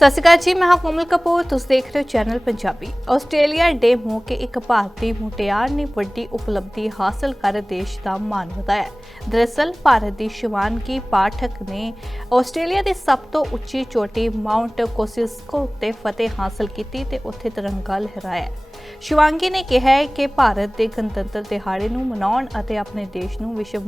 ਸਤਿ ਸ਼੍ਰੀ ਅਕਾਲ ਜੀ, ਮੈਂ ਹਾਂ ਕੋਮਲ ਕਪੂਰ, ਤੁਸੀਂ ਦੇਖ ਰਹੇ ਹੋ ਚੈਨਲ ਪੰਜਾਬੀ। ਆਸਟ੍ਰੇਲੀਆ ਡੇ ਮੌਕੇ ਇੱਕ ਭਾਰਤੀ ਮੁਟਿਆਰ ਨੇ ਵੱਡੀ ਉਪਲਬਧੀ ਹਾਸਲ ਕਰ ਦੇਸ਼ ਦਾ ਮਾਣ ਵਧਾਇਆ। ਦਰਅਸਲ, ਭਾਰਤ ਦੀ ਸ਼ਿਵਾਨਗੀ ਪਾਠਕ ਨੇ ਆਸਟ੍ਰੇਲੀਆ ਦੀ ਸਭ ਤੋਂ ਉੱਚੀ ਚੋਟੀ ਮਾਊਂਟ ਕੋਸਿਸਕੋ ਉੱਤੇ ਫਤਿਹ ਹਾਸਲ ਕੀਤੀ ਤੇ ਉੱਥੇ ਤਿਰੰਗਾ ਲਹਿਰਾਇਆ। ਸ਼ਿਵਾਂਗੀ ਨੇ ਕਿਹਾ ਹੈ ਕਿ ਭਾਰਤ ਦੇ ਗਣਤੰਤਰ ਦਿਹਾੜੇ ਨੂੰ ਮਨਾਉਣ ਅਤੇ ਆਪਣੇ ਦੇਸ਼ ਨੂੰ ਵਿਸ਼ਵ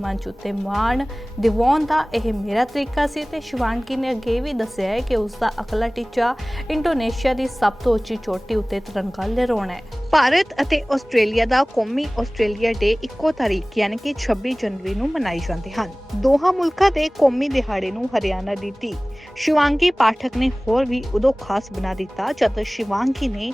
ਮੰਚ ਉੱਤੇ ਮਾਣ ਦਿਵਾਉਣ ਦਾ ਇਹ ਮੇਰਾ ਤਰੀਕਾ ਸੀ ਤੇ ਸ਼ਿਵਾਂਗੀ ਨੇ ਅੱਗੇ ਵੀ ਦੱਸਿਆ ਹੈ ਕਿ ਉਸ ਦਾ ਅਗਲਾ ਟੀਚਾ ਇੰਡੋਨੇਸ਼ੀਆ ਦੀ ਸਭ ਤੋਂ ਉੱਚੀ ਚੋਟੀ ਉੱਤੇ ਤਿਰੰਗਾ ਲਹਿਰਾਉਣਾ ਹੈ। ਭਾਰਤ ਅਤੇ ਆਸਟ੍ਰੇਲੀਆ ਦਾ ਕੌਮੀ ਆਸਟ੍ਰੇਲੀਆ ਡੇ ਇੱਕੋ ਤਾਰੀਖ, ਯਾਨੀ ਕਿ 26 ਜਨਵਰੀ ਨੂੰ ਮਨਾਏ ਜਾਂਦੇ ਹਨ। ਦੋਹਾਂ ਮੁਲਕਾਂ ਦੇ ਕੌਮੀ ਦਿਹਾੜੇ ਨੂੰ ਹਰਿਆਣਾ ਦੀ ਧੀ ਸ਼ਿਵਾਂਗੀ ਪਾਠਕ ਨੇ ਹੋਰ ਵੀ ਉਦੋਂ ਖਾਸ ਬਣਾ ਦਿੱਤਾ, ਜਦ ਸ਼ਿਵਾਂਗੀ ਨੇ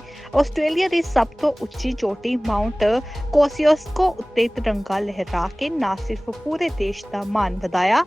ਆਸਟ੍ਰੇਲੀਆ ਦੀ ਸਭ ਤੋਂ ਉੱਚੀ ਚੋਟੀ ਮਾਊਂਟ ਕੋਸੀਓਸਕੋ ਉੱਤੇ ਤਿਰੰਗਾ ਲਹਿਰਾ ਕੇ ਨਾ ਸਿਰਫ ਪੂਰੇ ਦੇਸ਼ ਦਾ ਮਾਣ ਵਧਾਇਆ,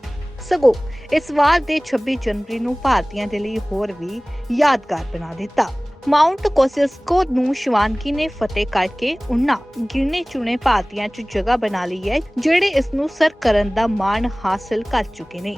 ਸਗੋਂ ਇਸ ਵਾਰ ਦੇ 26 ਜਨਵਰੀ ਨੂੰ ਭਾਰਤੀਆਂ ਦੇ ਲਈ ਹੋਰ ਵੀ ਯਾਦਗਾਰ ਬਣਾ ਦਿੱਤਾ। ਮਾਊਂਟ ਕੋਸਿਸਕੋ ਨੂੰ ਸ਼ਵਾਨਕੀ ਨੇ ਫਤਿਹ ਕਰਕੇ ਉਹਨਾਂ ਗਿਣੇ ਚੁਣੇ ਭਾਰਤੀਆਂ 'ਚ ਜਗ੍ਹਾ ਬਣਾ ਲਈ ਹੈ, ਜਿਹੜੇ ਇਸ ਨੂੰ ਸਰ ਕਰਨ ਦਾ ਮਾਣ ਹਾਸਲ ਕਰ ਚੁੱਕੇ ਨੇ।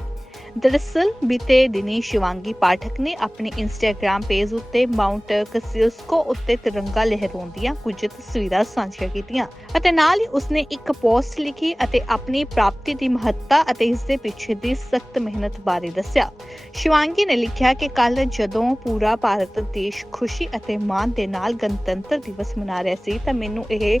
ਦਰਅਸਲ ਬੀਤੇ ਦਿਨੀ ਸ਼ਿਵਾਂਗੀ ਪਾਠਕ ਨੇ ਆਪਣੇ ਇੰਸਟਾਗ੍ਰam ਪੇਜ ਉੱਤੇ ਮਾਊਂਟ ਕਸਿਸਕੋ ਉੱਤੇ ਤਿਰੰਗਾ ਲਹਿਰਾਉਣ ਕੁਝ ਤਸਵੀਰਾਂ ਸਾਂਝੀਆਂ ਕੀਤੀਆਂ ਅਤੇ ਨਾਲ ਹੀ ਉਸਨੇ ਇੱਕ ਪੋਸਟ ਲਿਖੀ ਅਤੇ ਆਪਣੀ ਪ੍ਰਾਪਤੀ ਦੀ ਮਹੱਤਤਾ ਅਤੇ ਇਸ ਦੇ ਪਿੱਛੇ ਦੀ ਸਖਤ ਮਿਹਨਤ ਬਾਰੇ ਦੱਸਿਆ। ਸ਼ਿਵਾਂਗੀ ਨੇ ਲਿਖਿਆ ਕਿ ਕੱਲ ਜਦੋਂ ਪੂਰਾ ਭਾਰਤ ਦੇਸ਼ ਖੁਸ਼ੀ ਅਤੇ ਮਾਣ ਦੇ ਨਾਲ ਗਣਤੰਤਰ ਦਿਵਸ ਮਨਾ ਰਿਹਾ ਸੀ ਤਾਂ ਮੈਨੂੰ ਇਹ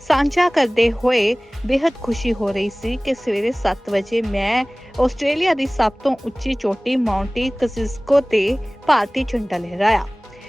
ਸਾਂਝਾ ਕਰਦੇ ਹੋਏ ਬੇहद ਖੁਸ਼ੀ ਹੋ ਰਹੀ ਸੀ ਕਿ ਸਵੇਰੇ 7 ਵਜੇ ਮੈਂ ਆਸਟ੍ਰੇਲੀਆ ਦੀ ਸਭ ਤੋਂ ਉੱਚੀ ਚੋਟੀ ਮਾਉਂਟੀ ਕਸਿਸਕੋ ਤੇ ਭਾਰਤੀ ਝੰਡਾ ਲਹਿਰਾਇਆ।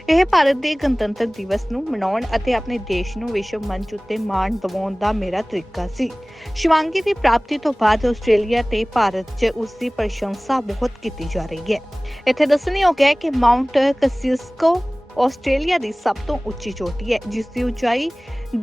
ਇਹ ਭਾਰਤ ਦੇ ਗਣਤੰਤਰ ਦਿਵਸ ਨੂੰ ਮਨਾਉਣ ਅਤੇ ਆਪਣੇ ਦੇਸ਼ ਨੂੰ ਵਿਸ਼ਵ ਮੰਚ ਉੱਤੇ ਮਾਣ ਦਿਵਾਉਣ ਦਾ ਮੇਰਾ ਤਰੀਕਾ ਸੀ। ਸ਼ਿਵਾਂਗੀ ਦੀ ਪ੍ਰਾਪਤੀ ਤੋਂ ਬਾਅਦ ਆਸਟ੍ਰੇਲੀਆ ਤੇ ਭਾਰਤ 'ਚ ਉਸ ਦੀ ਪ੍ਰਸ਼ੰਸਾ ਬਹੁਤ ਕੀਤੀ ਜਾ ਰਹੀ ਹੈ। ਇੱਥੇ ਦੱਸਣਯੋਗ ਹੈ ਕਿ ਮਾਊਂਟ ਕਸਿਸਕੋ ਆਸਟ੍ਰੇਲੀਆ ਦੀ ਸਭ ਤੋਂ ਉੱਚੀ ਚੋਟੀ ਹੈ, ਜਿਸ ਦੀ ਉਚਾਈ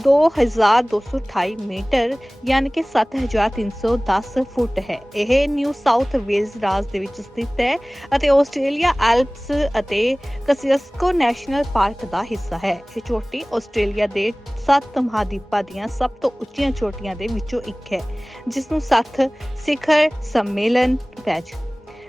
2228 ਮੀਟਰ ਯਾਨੀ ਕਿ 7310 ਫੁੱਟ ਹੈ। ਇਹ ਨਿਊ ਸਾਊਥ ਵੇਲਜ਼ ਰਾਜ ਦੇ ਵਿੱਚ ਸਥਿਤ ਹੈ ਅਤੇ ਆਸਟ੍ਰੇਲੀਆ ਐਲਪਸ ਅਤੇ ਕਸਿਸਕੋ ਨੈਸ਼ਨਲ ਪਾਰਕ ਦਾ ਹਿੱਸਾ ਹੈ। ਇਹ ਚੋਟੀ ਆਸਟ੍ਰੇਲੀਆ ਦੇ ਸੱਤ ਮਹਾਦੀਪਾਂ ਦੀਆਂ ਸਭ ਤੋਂ ਉੱਚੀਆਂ ਚੋਟੀਆਂ ਦੇ ਵਿੱਚੋਂ ਇੱਕ ਹੈ, ਜਿਸ ਨੂੰ ਸੱਤ ਸਿਖਰ ਸੰਮੇਲਨ ਪੈਜ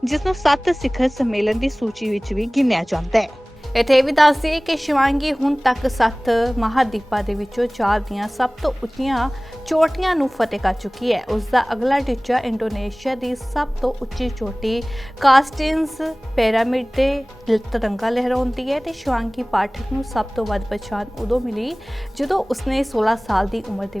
ਜਿਸ ਨੂੰ ਸੱਤ ਸਿਖਰ ਸੰਮੇਲਨ ਦੀ ਸੂਚੀ ਵਿੱਚ ਵੀ ਗਿਣਿਆ ਜਾਂਦਾ ਹੈ। ਇੱਥੇ ਇਹ ਵੀ ਦੱਸ ਦਈਏ ਕਿ ਸ਼ਿਵਾਂਗੀ ਹੁਣ ਤੱਕ ਸੱਤ ਮਹਾਦੀਪਾਂ ਦੇ ਵਿੱਚੋਂ ਚਾਰ ਦੀਆਂ ਸਭ ਤੋਂ ਉੱਚੀਆਂ ਚੋਟੀਆਂ ਨੂੰ ਫਤਿਹ ਕਰ ਚੁੱਕੀ ਹੈ। ਉਸ ਦਾ ਅਗਲਾ ਟੀਚਾ ਇੰਡੋਨੇਸ਼ੀਆ ਦੀ ਸਭ ਤੋਂ ਉੱਚੀ ਚੋਟੀ ਕਾਸਟਿੰਸ ਪਿਰਾਮਿਡ ਤੇ ਤਿਰੰਗਾ ਲਹਿਰਾਉਂਦੀ ਹੈ ਤੇ ਸ਼ਿਵਾਂਗੀ ਪਾਠਕ ਨੂੰ ਸਭ ਤੋਂ ਵੱਧ ਪਛਾਣ ਉਦੋਂ ਮਿਲੀ ਜਦੋਂ ਉਸਨੇ 16 ਸਾਲ ਦੀ ਉਮਰ ਦੇ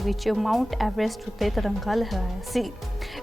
ਵਿੱਚ ਮਾਊਂਟ ਐਵਰੈਸਟ ਉੱਤੇ ਤਿਰੰਗਾ ਲਹਿਰਾਇਆ ਸੀ।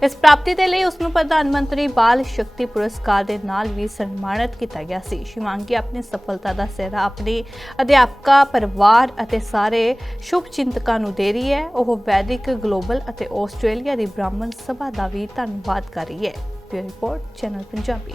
ਇਸ ਪ੍ਰਾਪਤੀ ਦੇ ਲਈ ਉਸ ਨੂੰ ਪ੍ਰਧਾਨ ਮੰਤਰੀ ਬਾਲ ਸ਼ਕਤੀ ਪੁਰਸਕਾਰ ਦੇ ਨਾਲ ਵੀ ਸਨਮਾਨਿਤ ਕੀਤਾ ਗਿਆ ਸੀ। ਸ਼ਿਵਾਂਗੀ ਆਪਣੀ ਸਫਲਤਾ ਦਾ ਸਿਹਰਾ ਆਪਣੇ ਅਧਿਆਪਕਾਂ, ਪਰਿਵਾਰ ਅਤੇ ਸਾਰੇ ਸ਼ੁਭ ਚਿੰਤਕਾਂ ਨੂੰ ਦੇ ਰਹੀ ਹੈ। ਉਹ ਵੈਦ ਵੈਦਿਕ ਗਲੋਬਲ ਅਤੇ ਆਸਟ੍ਰੇਲੀਆ ਦੀ ਬ੍ਰਾਹਮਣ ਸਭਾ ਦਾ ਵੀ ਧੰਨਵਾਦ ਕਰ ਰਹੀ ਹੈ। Bureau report, channel Punjabi.